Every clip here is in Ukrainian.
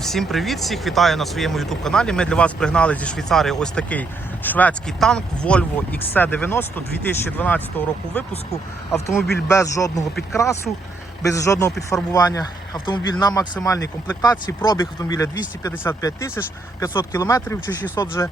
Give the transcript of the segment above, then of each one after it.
Всім привіт! Всіх вітаю на своєму youtube каналі. Ми для вас пригнали зі Швейцарії ось такий шведський танк Volvo XC90 2012 року випуску. Автомобіль без жодного підкрасу, без жодного підфарбування. Автомобіль на максимальній комплектації. Пробіг автомобіля 255 тисяч 500 кілометрів чи 600 вже.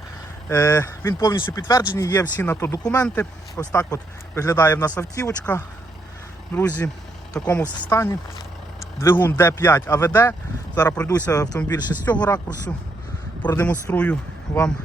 Е, Він повністю підтверджений, є всі на то документи. Ось так от виглядає в нас автівочка. Друзі, в такому стані. Двигун D5 АВД. Зараз пройдуся автомобіль ще з цього ракурсу. Продемонструю вам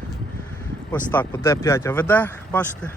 ось так. от D5 АВД, бачите,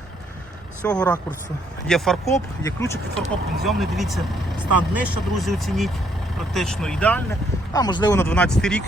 з цього ракурсу. Є фаркоп, є ключик від фаркоп, підйомний, дивіться, стан нижче, друзі, оцініть, практично ідеальне. А можливо на 12 рік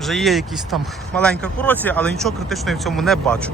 вже є якісь там маленька корозія, але нічого критичного в цьому не бачу.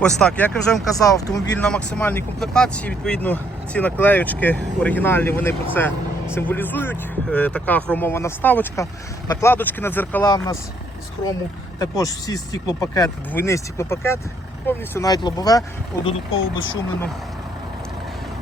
Ось так, як я вже вам казав, автомобіль на максимальній комплектації. Відповідно, ці наклеючки оригінальні, вони про це символізують. Е, Така хромована вставочка, накладочки на дзеркала в нас з хрому. Також всі стеклопакет, двойний стеклопакет, повністю навіть лобове, додатково безшумлено.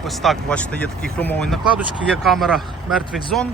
Ось так, бачите, є такі хромові накладочки, є камера мертвих зон,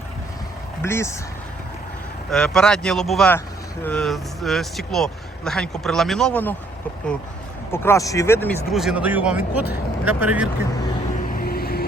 бліз. Е, Переднє лобове е, стекло легенько приламіновано, тобто покращує видимість. Друзі, надаю вам він-код для перевірки.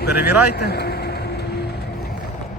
Перевірайте.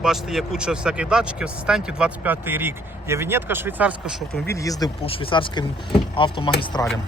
Бачите, є куча всяких датчиків, асистентів, 25-й рік є вінетка швейцарська, що автомобіль їздив по швейцарським автомагістралям.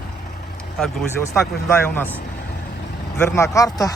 Так, друзі, ось так виглядає у нас дверна карта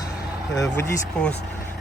е, водійського,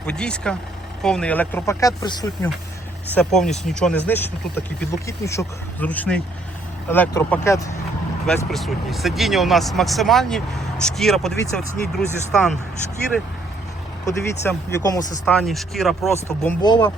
водійська, повний електропакет присутній. Все повністю нічого не знищено. Тут такий підлокітничок зручний. Електропакет весь присутній. Сидіння у нас максимальні. Шкіра, подивіться, оцініть, друзі, стан шкіри. Подивіться, в якому стані. Шкіра просто бомбова.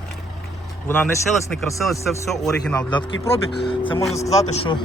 Вона не шилась, не красилась, це все оригінал. Для такий пробіг це можна сказати, що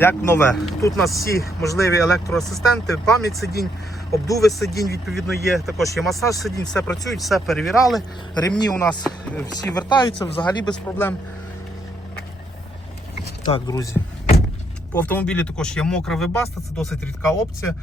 як нове. Тут у нас всі можливі електроасистенти, пам'ять сидінь, обдуви сидінь, відповідно, є. Також є масаж сидінь, все працюють, все перевіряли. Ремні у нас е, всі вертаються взагалі без проблем. Так, друзі. По автомобілі також є мокра вебаста, це досить рідка опція.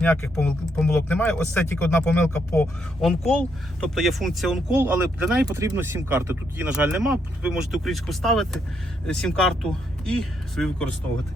Ніяких помилок немає. Ось це тільки одна помилка по on-call, тобто є функція on-call, але для неї потрібно сім-карти. Тут її, на жаль, нема. Ви можете українську ставити е, сім-карту і собі використовувати.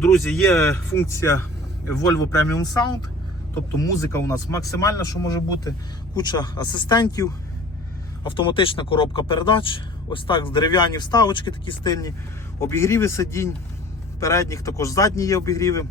Друзі, є функція Volvo Premium Sound, тобто музика у нас максимальна, що може бути, куча асистентів, автоматична коробка передач. Ось так, дерев'яні вставочки такі стильні, обігріви сидінь, передніх також задні є обігріви,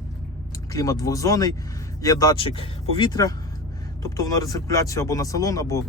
клімат двохзонний, є датчик повітря, тобто на рециркуляцію або на салон, або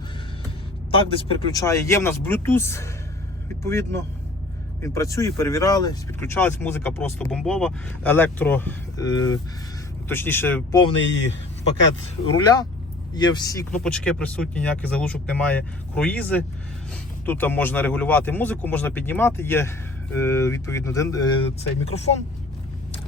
так десь переключає. Є в нас Bluetooth, відповідно. Він працює, перевіряли, підключалась, музика просто бомбова, електро, е, точніше, повний пакет руля. Є всі кнопочки присутні, ніяких заглушок немає, круїзи. Тут там можна регулювати музику, можна піднімати, є е, відповідно е, цей мікрофон,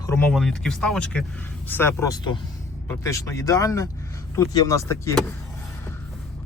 хромовані такі вставочки, все просто практично ідеальне. Тут є в нас такі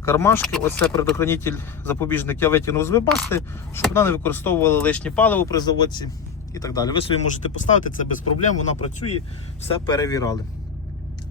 кармашки, оце предохранитель, запобіжник я витягнув з вебасти, щоб вона не використовувала лишнє паливо при заводці і так далі. Ви собі можете поставити це без проблем, вона працює, все перевірали.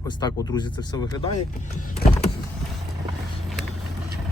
Ось так, от, друзі, це все виглядає.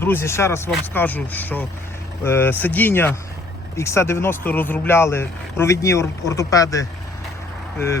Друзі, ще раз вам скажу, що е, сидіння XC90 розробляли провідні ортопеди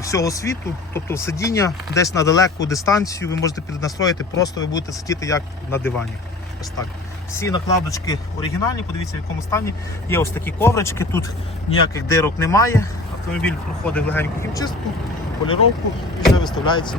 всього світу. Тобто сидіння десь на далеку дистанцію ви можете піднастроїти, просто ви будете сидіти як на дивані. Ось так. Всі накладочки оригінальні, подивіться в якому стані. Є ось такі коврички, тут ніяких дирок немає. Автомобіль проходить легеньку хімчистку, поліровку і вже виставляється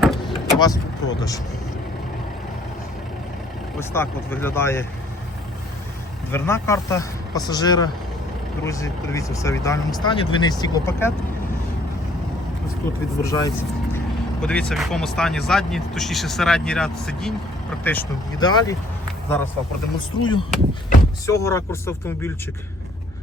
у вас у продаж. Ось так от виглядає дверна карта пасажира. Друзі, подивіться, все в ідеальному стані. Двійний стеклопакет. Тут відображається. Подивіться, в якому стані задній, точніше середній ряд сидінь, практично в ідеалі. Зараз вам продемонструю. З цього ракурсу автомобільчик.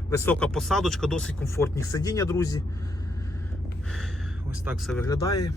Висока посадочка, досить комфортні сидіння, друзі. Ось так все виглядає.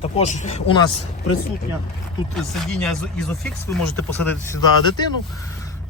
Також у нас присутня тут сидіння ізофікс, ви можете посадити сюди дитину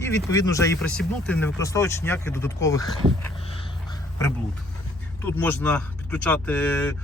і відповідно вже її присібнути, не використовуючи ніяких додаткових приблуд. Тут можна підключати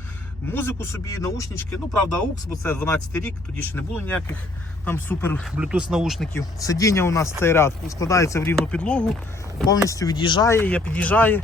музику собі, наушнички. Ну, правда, AUX, бо це 12 рік, тоді ще не було ніяких Там супер Bluetooth наушників. Сидіння у нас цей ряд складається в рівну підлогу, повністю від'їжджає, я під'їжджаю.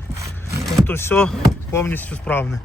Тобто все повністю справне.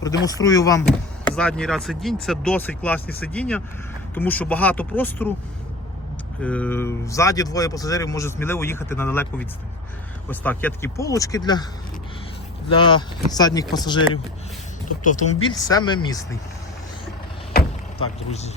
Продемонструю вам задній ряд сидінь. Це досить класні сидіння, тому що багато простору. Е, Ззаді двоє пасажирів може сміливо їхати на далеку відстань. Ось так. Є такі полочки для, для задніх пасажирів. Тобто автомобіль семимісний. Так, друзі.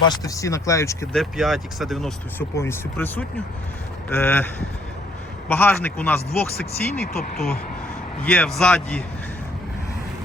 Бачите, всі наклеючки D5, XC90, все повністю присутнє. Е, багажник у нас двохсекційний, тобто є взаді,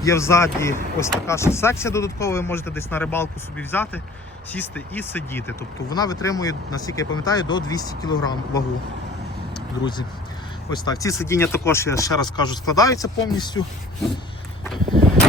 є взаді ось така секція додаткова, ви можете десь на рибалку собі взяти, сісти і сидіти. Тобто вона витримує, наскільки я пам'ятаю, до 200 кг вагу. Друзі. Ось так. Ці сидіння також, я ще раз кажу, складаються повністю.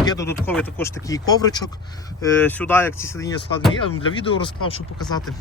Є додатковий також такий ковричок е, сюди, як ці сидіння складені. Я вам для відео розклав, щоб показати.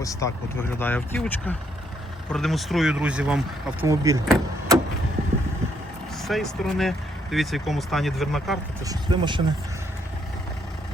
Ось так от виглядає автівочка. Продемонструю, друзі, вам автомобіль з цієї сторони. Дивіться, в якому стані дверна карта, це шости машини.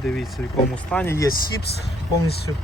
Дивіться, в якому стані. Є сіпс повністю.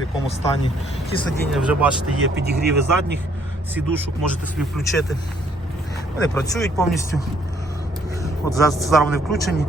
В якому стані. Ті сидіння вже бачите, є підігріви задніх сідушок, можете собі включити. Вони працюють повністю. От зараз, зараз вони включені,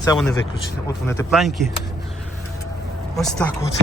це вони виключені. От вони тепленькі. Ось так от.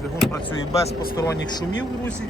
Двигун працює без посторонніх шумів, друзі.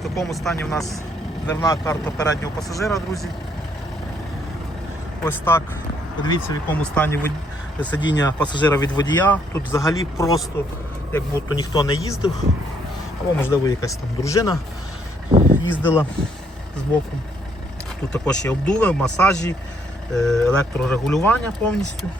В такому стані в нас дверна карта переднього пасажира, друзі. Ось так. Подивіться, в якому стані сидіння пасажира від водія. Тут взагалі просто, як будто ніхто не їздив. Або, можливо, якась там дружина їздила з боку. Тут також є обдуви, масажі, е, електрорегулювання повністю.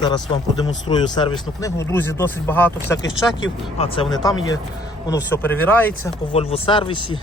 Зараз вам продемонструю сервісну книгу. Друзі, досить багато всяких чеків, а це вони там є. Воно все перевіряється по Volvo сервісі.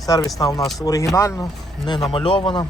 Сервісна у нас оригінальна, не намальована.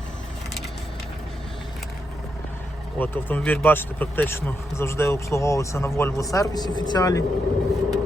От Автомобіль, бачите, практично завжди обслуговується на Volvo сервісі офіціалі.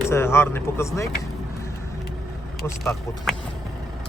Це гарний показник. Ось так от.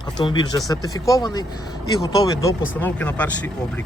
Автомобіль вже сертифікований і готовий до постановки на перший облік.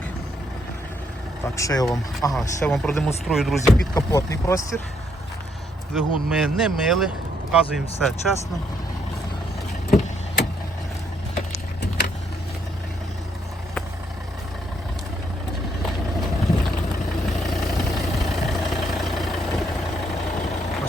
Так, ще я вам, ага, ще вам продемонструю, друзі, підкапотний простір. Двигун ми не мили, показуємо все чесно.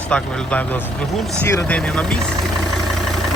Так виглядає двигун, всі родини на місці.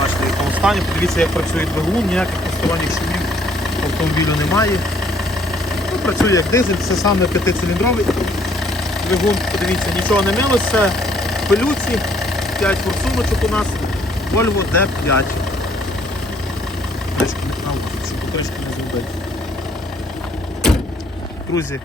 Бачите, якому стані. Подивіться, як працює двигун, ніяких посторонніх шумів автомобілю немає. Ну, працює як дизель, це саме п'ятициліндровий двигун. Подивіться, нічого не милося. Пилюці 5 форсуночок у нас Volvo D5. Трішки не знав, щоб трішки не зробити. Друзі,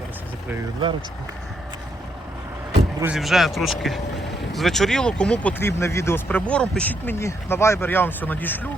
зараз я закрию дверочку. Друзі, вже трошки звечоріло. Кому потрібне відео з прибором, пишіть мені на Viber, я вам все надішлю.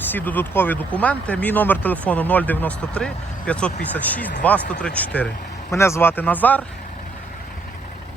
Всі додаткові документи. Мій номер телефону 093 556 2134. Мене звати Назар.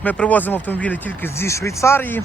Ми привозимо автомобілі тільки зі Швейцарії.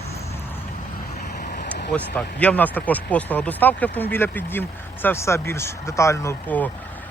Ось так. Є в нас також послуга доставки автомобіля під дім. Це все більш детально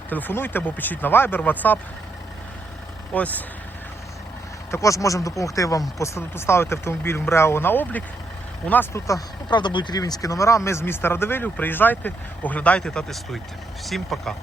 телефонуйте або пишіть на Viber, WhatsApp. Ось. Також можемо допомогти вам поста- поставити автомобіль МРЕО на облік. У нас тут, ну, правда, будуть рівенські номера. Ми з міста Радивилів. Приїжджайте, оглядайте та тестуйте. Всім пока.